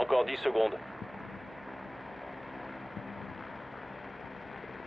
Encore 10 secondes.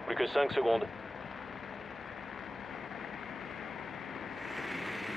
Plus que 5 secondes.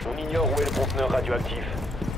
On ignore où est le conteneur radioactif,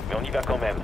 mais on y va quand même.